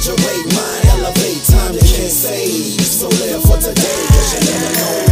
graduate, mind elevate, time you can't save. So live for today, cause you never know.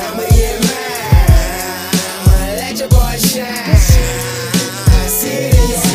I'ma get mine. Let your boy shine. See it in your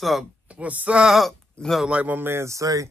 What's up? What's up? You know, like my man say,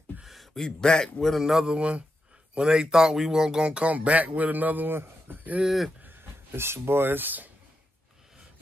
we back with another one. When they thought we weren't gonna come back with another one. Yeah. It's your boy. It's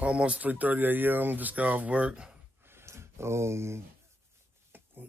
almost 3.30 a.m. Just got off work. Um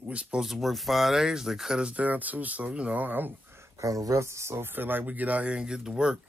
we supposed to work five days. They cut us down too. So, you know, I'm kind of rested. So I feel like we get out here and get to work.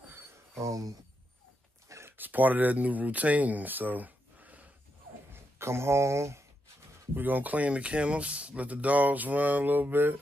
Um it's part of that new routine. So come home. We're gonna clean the kennels, let the dogs run a little bit.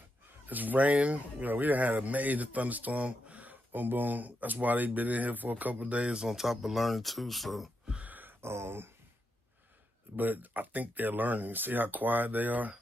It's raining. You know, we had a major thunderstorm. Boom, boom. That's why they've been in here for a couple days on top of learning too. So, um, but I think they're learning. See how quiet they are?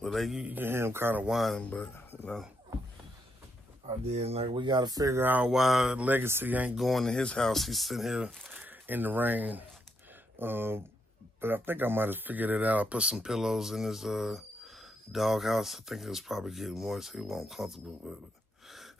Well, they you can hear them kind of whining, but you know, I did like we got to figure out why Legacy ain't going to his house. He's sitting here in the rain. Um, but I think I might have figured it out. I put some pillows in his uh dog house. I think it was probably getting moist. He wasn't comfortable with it.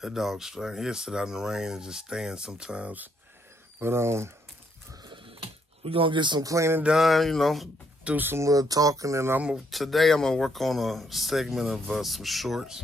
That dog's strange. He'll sit out in the rain and just stand sometimes. But um we're gonna get some cleaning done, you know, do some little talking and I'm today I'm gonna work on a segment of uh, some shorts,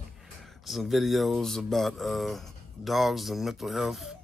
some videos about uh dogs and mental health.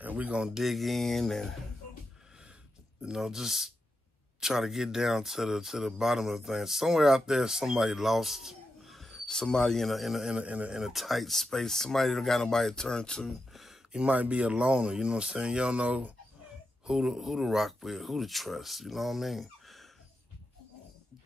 And we're gonna dig in and you know, just try to get down to the to the bottom of things. Somewhere out there, somebody lost, somebody in a in a in a in a, in a tight space. Somebody that got nobody to turn to. You might be a loner. You know what I'm saying? You don't know who to who to rock with, who to trust. You know what I mean?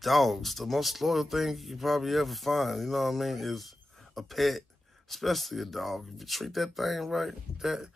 Dogs, the most loyal thing you probably ever find. You know what I mean? Is a pet, especially a dog. If you treat that thing right, that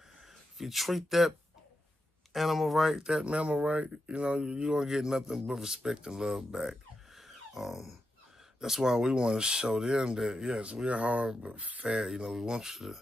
if you treat that animal right, that mammal right, you know, you, won't get nothing but respect and love back. Um, that's why we want to show them that, yes, we're hard but fair. You know, we want you to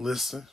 listen.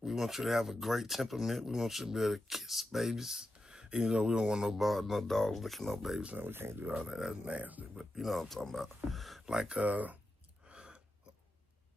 We want you to have a great temperament. We want you to be able to kiss babies. Even though we don't want no, bar, no dogs licking no babies, man. We can't do all that. That's nasty. But you know what I'm talking about. Like, uh,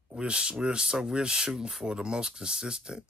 we're, we're, so we're shooting for the most consistent,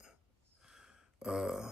uh,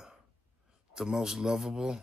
the most lovable,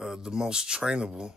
uh, the most trainable,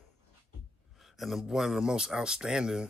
and the, one of the most outstanding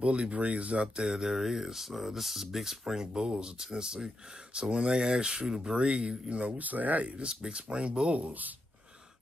bully breeds out there there is. Uh, this is Big Spring Bulls of Tennessee. So when they ask you to breed, you know, we say, hey, this Big Spring Bulls.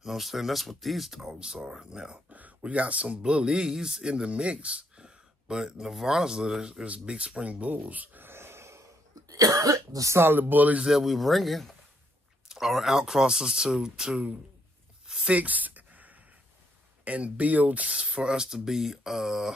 You know what I'm saying? That's what these dogs are now. We got some bullies in the mix, but Nirvana's is, is Big Spring Bulls. The solid bullies that we're bringing are outcrossers to to fix and build for us to be uh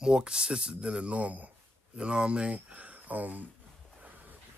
more consistent than the normal. You know what I mean? Um,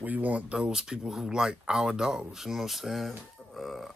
we want those people who like our dogs. You know what I'm saying? Uh,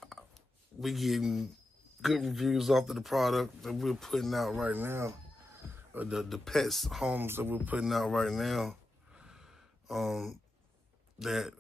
we getting good reviews off of the product that we're putting out right now. The the pets homes that we're putting out right now. Um, that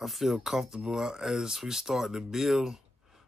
I feel comfortable as we start to build.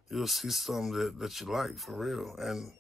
You'll see something that, that you like for real, and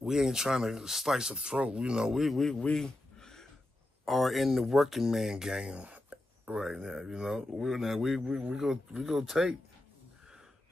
we ain't trying to slice a throat. You know, we we we are in the working man game right now. You know, we're now we we we go we go take.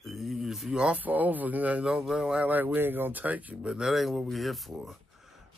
If you offer over, you know, don't, don't act like we ain't gonna take it. But that ain't what we're here for.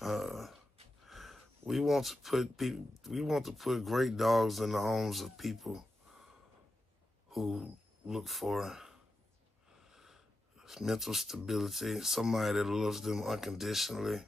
Uh, we want to put people. We want to put great dogs in the homes of people who look for mental stability, somebody that loves them unconditionally.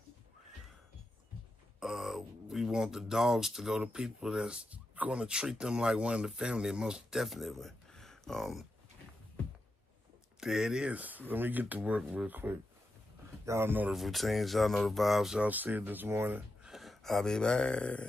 Uh, we want the dogs to go to people that's going to treat them like one of the family, most definitely. Um, there it is. Let me get to work real quick. Y'all know the routines. Y'all know the vibes. Y'all see it this morning. I'll be back.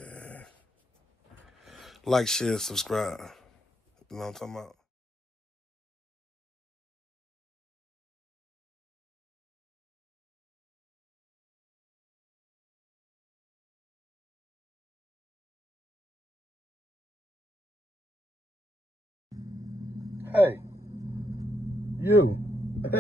Like, share, subscribe. You know what I'm talking about? Hey, you,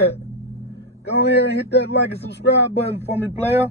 go ahead and hit that like and subscribe button for me, player.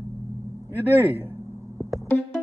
You did. Thank you.